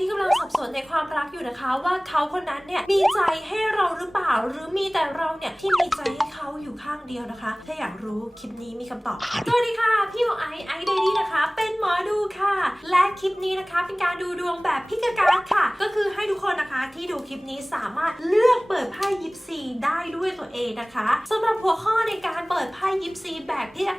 ที่กำลังสับสนในความรักอยู่นะคะ ว่าเขาคนนั้นเนี่ยมีใจให้เราหรือเปล่า หรือมีแต่เราเนี่ยที่มีใจให้เขาอยู่ข้างเดียวนะคะ ถ้าอยากรู้คลิปนี้มีคำตอบค่ะสวัสดีค่ะ พี่หมอไอซ์ไอซ์เดดี้นะคะ เป็นหมอดูค่ะ และคลิปนี้นะคะ เป็นการดูดวงแบบพิกาการ์ดค่ะ ก็คือให้ทุกคนนะคะที่ดูคลิปนี้สามารถเลือกเปิดไพ่ยิปซีได้ด้วยตัวเองนะคะสำหรับหัวข้อในการเปิดไพ่ยิปซีแบบพิกา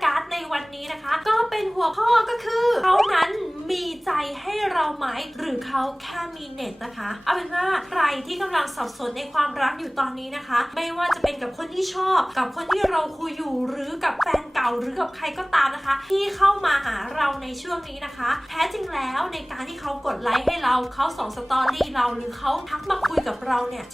การ์ดในวันนี้นะคะ ก็เป็นหัวข้อก็คือเขานั้นมีใจให้เราไหมหรือ เขาแค่มีเน็ตนะคะ เอาเป็นว่าใครที่กำลังสับสนในความรักอยู่ตอนนี้นะคะ ไม่ว่าจะเป็นกับคนที่ชอบ กับคนที่เราคุยอยู่หรือกับแฟนเก่าหรือกับใครก็ตามนะคะ ที่เข้ามาหาเราในช่วงนี้นะคะ แท้จริงแล้วในการที่เขากดไลค์ให้เราเขาส่งสตอรี่เราหรือเขาทักมาคุยกับเราเนี่ยจ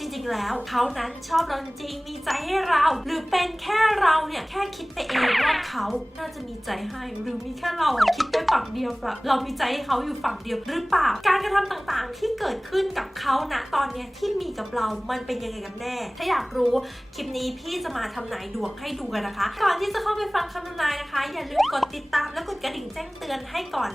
ริง ๆ แล้วเขานั้นชอบเราจริงมีใจให้เรา หรือเป็นแค่เราเนี่ยแค่คิดไปเองว่าเขาน่าจะมีใจให้ หรือมีแค่เราคิดไปฝั่งเดียวแบบเรามีใจให้เขาอยู่ฝั่งเดียวหรือเปล่าการกระทำต่างๆ ที่เกิดขึ้นกับเขานะตอนนี้ที่มีกับเรา มันเป็นยังไงกันแน่ ถ้าอยากรู้คลิปนี้พี่จะมาทำนายดวงให้ดูกันนะคะ ก่อนที่จะเข้าไปฟังคำทำนายนะคะ อย่าลืมกดติดตามและกดกระดิ่งแจ้งเตือนให้ก่อน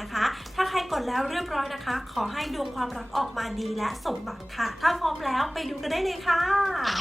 นะคะ ถ้าใครกดแล้วเรียบร้อยนะคะ ขอให้ดวงความรักออกมาดีและสมหวังค่ะ ถ้าพร้อมแล้วไปดูกันได้เลยค่ะ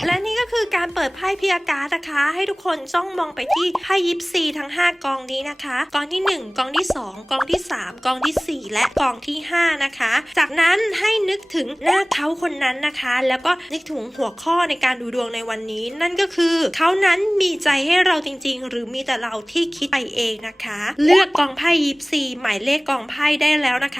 และนี่ก็คือการเปิดไพ่พิยาการนะคะ ให้ทุกคนจ้องมองไปที่ไพ่ยิปซีทั้ง 5 กองนี้นะคะ กองที่ 1 กองที่ 2 กองที่ 3 กองทีสี่4 และกองที่ 5 นะคะ จากนั้นให้นึกถึงหน้าเขาคนนั้นนะคะ แล้วก็นึกถึงหัวข้อในการดูดวงในวันนี้ นั่นก็คือเขานั้นมีใจให้เราจริง ๆ หรือมีแต่เราที่คิดไปเองนะคะ เลือกกองไพ่ยิปซีหมายเลขกองไพ่ได้แล้วนะค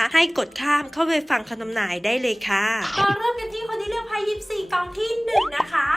ะ ให้กดข้ามเข้าไปฟังคำนำนายได้เลยค่ะก็เริ่มกันที่คนที่เลือกไพ่ยิปซีกองที่หนึ่งนะคะ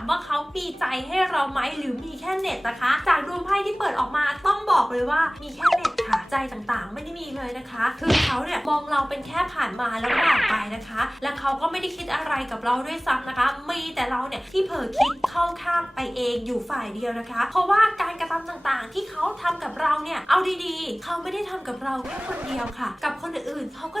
ว่าเขามีใจให้เราไหมหรือมีแค่เน็ตนะคะ จากดวงไพ่ที่เปิดออกมาต้องบอกเลยว่ามีแค่เน็ตค่ะใจต่างๆ ไม่ได้มีเลยนะคะ คือเขาเนี่ยมองเราเป็นแค่ผ่านมาแล้วผ่านไปนะคะ และเขาก็ไม่ได้คิดอะไรกับเราด้วยซ้ำนะคะ มีแต่เราเนี่ยที่เผลอคิดเข้าข้างไปเองอยู่ฝ่ายเดียวนะคะ เพราะว่าการกระทำต่างๆ ที่เขาทำกับเราเนี่ยเอาดีๆ เขาไม่ได้ทำกับเราแค่คนเดียวค่ะ กับคนอื่นๆเขาก็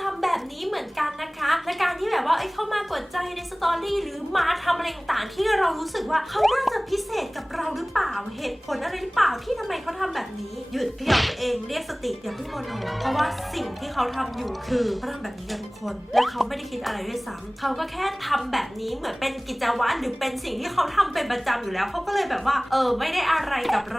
ทำแบบนี้เหมือนกันนะคะและการที่แบบว่าเอ้เข้ามากดใจในสตอรี่หรือมาทำอะไรต่างๆที่เรารูู้้สึกว่าเขาน่าจะพิเศษกับเราหรือเปล่าเหตุผลอะไรหรือเปล่าที่ทำไมเขาทำแบบนี้ หยุดเพียบตัวเองเรียกสติอย่าเพิ่งโมโนเพราะว่าสิ่งที่เขาทำอยู่คือเขาทำแบบนี้กับทุกคน และเขาไม่ได้คิดอะไรด้วยซ้ำเขาก็แค่ทำแบบนี้เหมือนเป็นกิจวัตรหรือเป็นสิ่งที่เขาทำเป็นประจำอยู่แล้วเขาก็เลยแบบว่า เออไม่ได้อะไรกับเ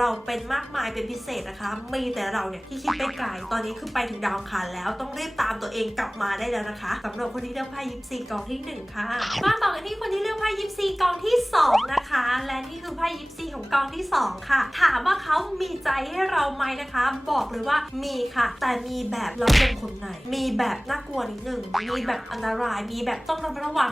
ราเป็นมากมายเป็นพิเศษนะคะ มีแต่เราเนี่ยที่คิดไปไกลตอนนี้คือไปถึงดาวอังคารแล้วต้องรีบตามตัวเองกลับมาได้แล้วนะคะสำหรับคนที่เลือกไพ่ยิปซีกองที่หนึ่งค่ะ มาต่อกันที่คนที่เลือกไพ่ยิปซีกองที่สองนะคะ และนี่คือไพ่ยิปซีของกองที่สองค่ะ ถามว่าเขามีใจให้เราไหมนะคะ บอกเลยว่ามีค่ะ แต่มีแบบเราเป็นคนไหน มีแบบน่ากลัวนิดหนึ่งมีแบบอันตราย มีแบบต้องระมัดระวัง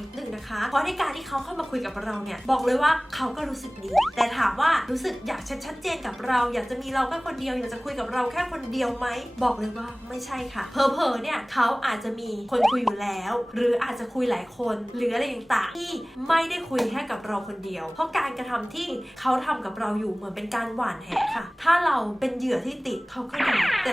นิดหนึ่งนะคะ เพราะในการที่เขาเข้ามาคุยกับเราเนี่ย บอกเลยว่าเขาก็รู้สึกดี แต่ถามว่ารู้สึกอยากชัดเจนกับเรา อยากจะมีเราแค่คนเดียวอยากจะคุยกับเราแค่คนเดียวไหมบอกเลยว่าไม่ใช่ค่ะเพอเพอเนี่ยเขาอาจจะมีคนคุยอยู่แล้ว หรืออาจจะคุยหลายคน หรืออะไรต่างๆที่ไม่ได้คุยแค่กับเราคนเดียว เพราะการกระทำที่เขาทำกับเราอยู่เหมือนเป็นการหว่านแหค่ะ ถ้าเราเป็นเหยื่อที่ติดเขาก็ดีแต่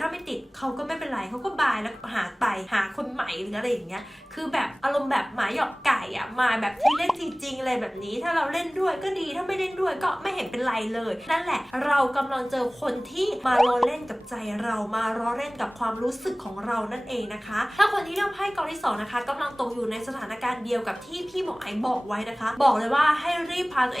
ถ้าไม่ติดเขาก็ไม่เป็นไรเขาก็บายแล้วหาไปหาคนใหม่หรืออะไรอย่างเงี้ยคือแบบอารมณ์แบบหมาหยอกไก่อะมาแบบที่เล่นทีจริงอะไรแบบนี้ ถ้าเราเล่นด้วยก็ดีถ้าไม่เล่นด้วยก็ไม่เห็นเป็นไรเลย นั่นแหละ เรากำลังเจอคนที่มาล้อเล่นกับใจเรามาล้อเล่นกับความรู้สึกของเรานั่นเองนะคะ ถ้าคนที่เลือกไพ่กองที่สองนะคะกำลังตกอยู่ในสถานการณ์เดียวกับที่พี่หมอไอบอกไว้นะคะ บอกเลยว่าให้รีบพาตัวเ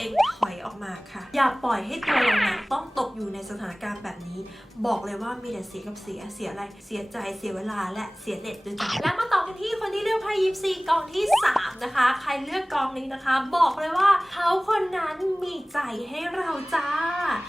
องถอยออกมาค่ะ อย่าปล่อยให้ตัวเราเนี่ยต้องตก อยู่ในสถานการณ์แบบนี้ บอกเลยว่ามีแต่เสียกับเสียเสียอะไรเสียใจเสียเวลาและเสียเน็ตด้วยจ้ะแล้วมาต่อกันที่คนที่เลือกไพ่ยิปซีกองที่ 3 นะคะ ใครเลือกกองนี้นะคะ บอกเลยว่าเขาคนนั้นมีใจให้เราจ้า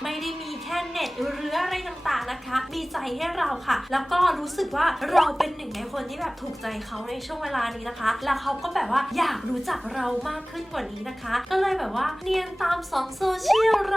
ไม่ได้มีแค่เน็ตหรืออะไรต่างๆนะคะ มีใจให้เราค่ะ แล้วก็รู้สึกว่าเราเป็นหนึ่งในคนที่แบบถูกใจเขาในช่วงเวลานี้นะคะ แล้วเขาก็แบบว่าอยากรู้จักเรามากขึ้นกว่านี้นะคะ ก็เลยแบบว่าเนียนตามสองโซเชียลเรา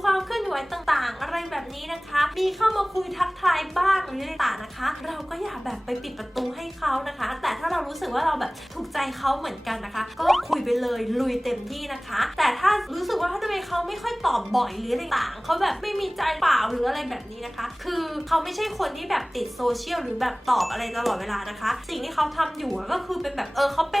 ความเคลื่อนไหวต่างๆ อะไรแบบนี้นะคะ มีเข้ามาคุยทักทายบ้างหรืออะไรต่างนะคะ เราก็อยากแบบไปปิดประตูให้เขานะคะ แต่ถ้าเรารู้สึกว่าเราแบบถูกใจเขาเหมือนกันนะคะ ก็คุยไปเลยลุยเต็มที่นะคะ แต่ถ้ารู้สึกว่าทำไมเขาไม่ค่อยตอบบ่อยหรืออะไรต่างเขาแบบไม่มีใจเปล่าหรืออะไรแบบนี้นะคะ คือเขาไม่ใช่คนที่แบบติดโซเชียลหรือแบบตอบอะไรตลอดเวลานะคะ สิ่งที่เขาทำอยู่ก็คือเป็นแบบเออเขาเป็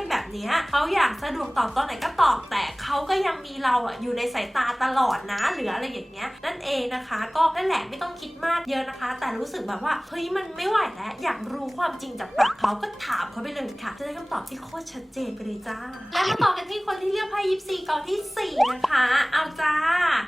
นแบบนี้เขาอยากสะดวกตอบตอนไหนก็ตอบ แต่เขาก็ยังมีเราอะอยู่ในสายตาตลอดนะหรืออะไรอย่างเงี้ยนั่นเองนะคะก็นั่นแหละไม่ต้องคิดมากเยอะนะคะ แต่รู้สึกแบบว่าเฮ้ยมันไม่ไหวแล้วอยากรู้ความจริงจากปากเขาก็ถามเขาไปเลยค่ะ จะได้คำตอบที่โคตรชัดเจนไปเลยจ้า และมาต่อกันที่คนที่เลือกไพ่ยิปซีกองที่ 4 นะคะ เอาจ้า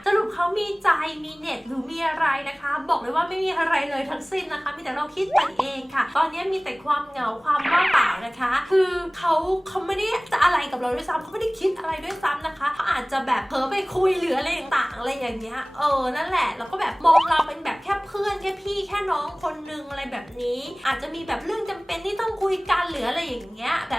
สรุปเขามีใจมีเน็ตหรือมีอะไรนะคะ บอกเลยว่าไม่มีอะไรเลยทั้งสิ้นนะคะ มีแต่เราคิดไปเองค่ะ ตอนนี้มีแต่ความเหงาความว่างเปล่านะคะ คือเขาเขาไม่ได้จะอะไรกับเราด้วยซ้ำเขาไม่ได้คิดอะไรด้วยซ้ำนะคะเขาอาจจะแบบเผลอไปคุยหรืออะไรต่างๆอะไรอย่างเงี้ยเออนั่นแหละแล้วก็แบบมองเราเป็นแบบแค่เพื่อนแค่พี่แค่น้องคนนึงอะไรแบบนี้ อาจจะมีแบบเรื่องจำเป็นที่ต้องคุยกันหรืออะไรอย่างเงี้ยแต่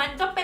มันก็เป็น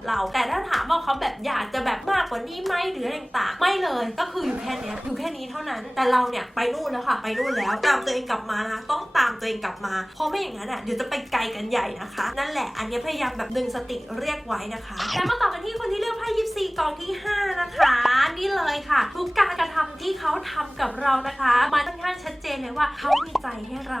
เรา แต่ถ้าถามว่าเขาแบบอยากจะแบบมากกว่านี้ไหมหรืออะไรต่างไม่เลยก็คืออยู่แค่นี้อยู่แค่นี้เท่านั้น แต่เราเนี่ยไปนู่นแล้วค่ะ ไปนู่นแล้วตามตัวเองกลับมานะต้องตามตัวเองกลับมาเพราะไม่อย่างนั้นอะเดี๋ยวจะไปไกลกันใหญ่นะคะ นั่นแหละอันนี้พยายามแบบดึงสติเรียกไว้นะคะแล้วมาต่อกันที่คนที่เลือกไพ่ยิปซีกองที่ 5 นะคะนี่เลยค่ะ ทุกการกระทำที่เขาทำกับเรานะคะมันค่อนข้างชัดเจนเลยว่าเขามีใจให้เรา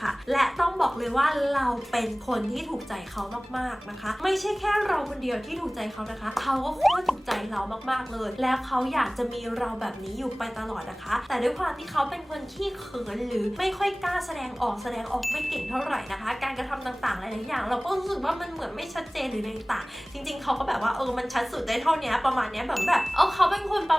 ค่ะ และต้องบอกเลยว่าเราเป็นคนที่ถูกใจเขามากๆนะคะ ไม่ใช่แค่เราคนเดียวที่ถูกใจเขานะคะ เขาก็โคตรถูกใจเรามากๆเลย แล้วเขาอยากจะมีเราแบบนี้อยู่ไปตลอดนะคะ แต่ด้วยความที่เขาเป็นคนขี้เขินหรือไม่ค่อยกล้าแสดงออกแสดงออกไม่เก่งเท่าไหร่นะคะ การกระทำต่างๆหลายๆอย่าง เราก็รู้สึกว่ามันเหมือนไม่ชัดเจนหรืออะไรต่างๆจริง ๆเขาก็แบบว่าเออมันชัดสุดได้เท่านี้ประมาณนี้แบบแบบเออเขาเป็นคนปร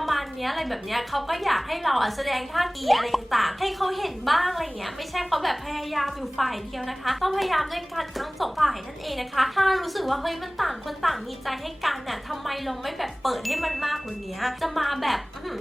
ะมาณนี้อะไรแบบนี้เขาก็อยากให้เราอะแสดงท่าทีอะไรต่างๆ ให้เขาเห็นบ้างอะไรเงี้ยไม่ใช่เขาแบบพยายามอยู่ฝ่ายเดียวนะคะ ต้องพยายามด้วยกันทั้งสองฝ่ายนั่นเองนะคะ ถ้ารู้สึกว่าเฮ้ยมันต่างคนต่างมีใจให้กันน่ะทำไมเราไม่แบบเปิดให้มันมากกว่านี้จะมาแบบ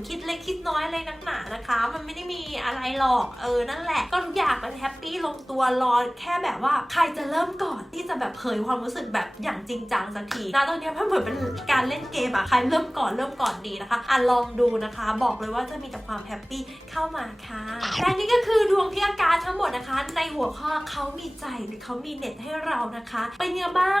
คิดเล็กคิดน้อยอะไรนักหนา นะคะ มันไม่ได้มีอะไรหรอกเออนั่นแหละ ก็ทุกอย่างมันแฮปปี้ลงตัวรอแค่แบบว่าใครจะเริ่มก่อนที่จะแบบเผยความรู้สึกแบบอย่างจริงจังสักทีนะตอนนี้มันเหมือนเป็นการเล่นเกมอะใครเริ่มก่อนเริ่มก่อนดีนะคะอะลองดูนะคะ บอกเลยว่าจะมีแต่ความแฮปปี้เข้ามาค่ะและนี่ก็คือดวงพี่อาการทั้งหมดนะคะ ในหัวข้อเขามีใจหรือเขามีเน็ตให้เรานะคะเป็นยังไงบ้าง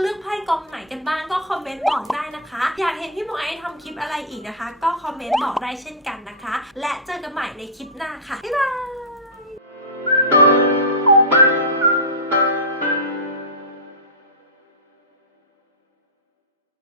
เลือกไพ่กองไหนกันบ้างก็คอมเมนต์บอกได้นะคะ อยากเห็นพี่หมอไอซ์ทำคลิปอะไรอีกนะคะ ก็คอมเมนต์บอกได้เช่นกันนะคะ และเจอกันใหม่ในคลิปหน้าค่ะ บ๊ายบาย